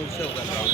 राहुल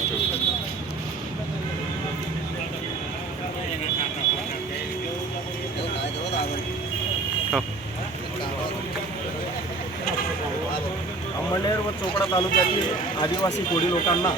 अंमळनेर व चोपडा तालुक्यातील आदिवासी कोळी लोकांना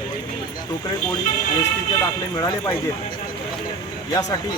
टोकरे कोळी एस टीचे दाखले मिळाले पाहिजेत. यासाठी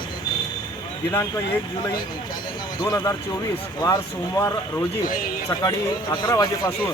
दिनांक एक जुलै दोन हजार चोवीस वार सोमवार रोजी सकाळी अकरा वाजेपासून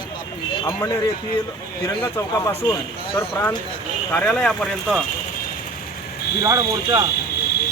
अंबनेर येथील तिरंगा चौकापासून तर प्रांत कार्यालयापर्यंत बिराड मोर्चा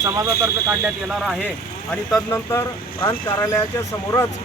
समाजातर्फे काढण्यात येणार आहे. आणि तदनंतर प्रांत कार्यालयाच्या समोरच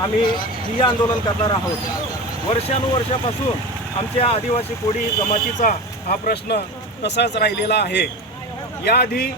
आम्ही ठिय्या आंदोलन करणार आहोत. वर्षानुवर्षापासून आमच्या आदिवासी कोळी जमातीचा हा प्रश्न तसाच राहिलेला आहे. याआधी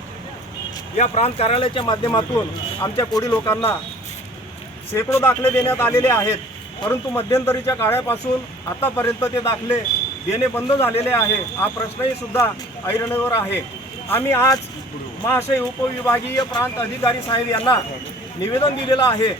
या प्रांत कार्यालयाच्या माध्यमातून आमच्या कोडी लोकांना शेकडो दाखले देण्यात आलेले आहेत. परंतु मध्यंतरीच्या काळापासून आतापर्यंत ते दाखले देणे बंद झालेले आहे. हा प्रश्नही सुद्धा ऐरणीवर आहे. आम्ही आज महाशय उपविभागीय प्रांत अधिकारी साहेब यांना निवेदन दिलेलं आहे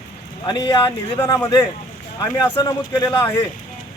आणि या निवेदनामध्ये आम्ही असं नमूद केलेलं आहे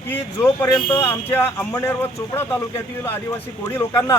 की जोपर्यंत आमच्या अंबनेर व चोपडा तालुक्यातील आदिवासी कोळी लोकांना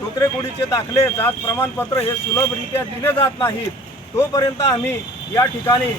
टोकरे दाखले जात प्रमाणपत्र हे सुलभरित्या दिले जात नाहीत. तोपर्यंत आम्ही या ठिकाणी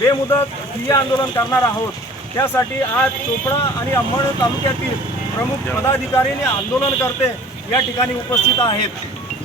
बेमुदत ठिय्या आंदोलन करणार आहोत. त्यासाठी आज चोपडा आणि अंबड तालुक्यातील प्रमुख पदाधिकारी आणि आंदोलनकर्ते या ठिकाणी उपस्थित आहेत.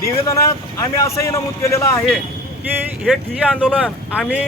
निवेदनात आम्ही असंही नमूद केलेलं आहे की हे ठिय्या आंदोलन आम्ही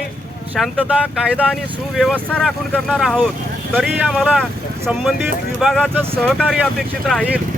शांतता कायदा आणि सुव्यवस्था राखून करणार आहोत. तरी आम्हाला संबंधित विभागाचं सहकार्य अपेक्षित राहील.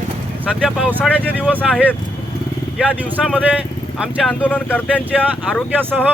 सध्या पावसाळ्याचे दिवस आहेत. या दिवसामध्ये आमच्या आंदोलनकर्त्यांच्या आरोग्यासह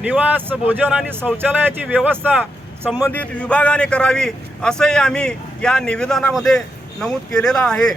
निवास भोजन आणि शौचालयाची व्यवस्था संबंधित विभागाने करावी असंही आम्ही या निवेदनामध्ये नमूद केलेलं आहे.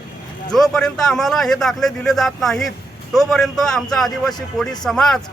जोपर्यंत आम्हाला हे दाखले दिले जात नाहीत तोपर्यंत आमचा आदिवासी कोळी समाज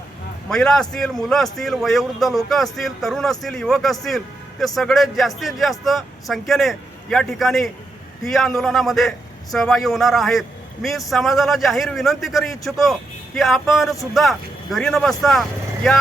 महिला असतील मुलं असतील वयोवृद्ध लोक असतील तरुण असतील युवक असतील ते सगळे जास्तीत जास्त संख्येने या ठिकाणी ठिय्या आंदोलनामध्ये सहभागी होणार आहेत. मी समाजाला जाहीर विनंती करू इच्छितो की आपण सुद्धा घरी न बसता या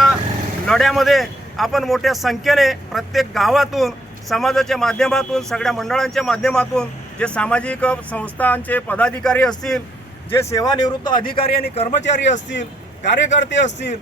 लढ्यामध्ये आपण मोठ्या संख्येने प्रत्येक गावातून समाजाच्या माध्यमातून सगळ्या मंडळांच्या माध्यमातून जे सामाजिक संस्थांचे पदाधिकारी असतील जे सेवानिवृत्त अधिकारी आणि कर्मचारी असतील कार्यकर्ते असतील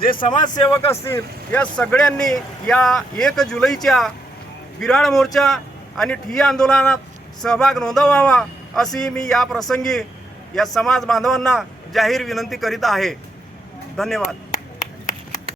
जे समाजसेवक असतील या सगळ्यांनी या एक जुलैच्या विराळ मोर्चा आणि ठिय्या आंदोलनात सहभाग नोंदवावा. अशी मी या प्रसंगी या समाज बांधवांना जाहीर विनंती करीत आहे. धन्यवाद.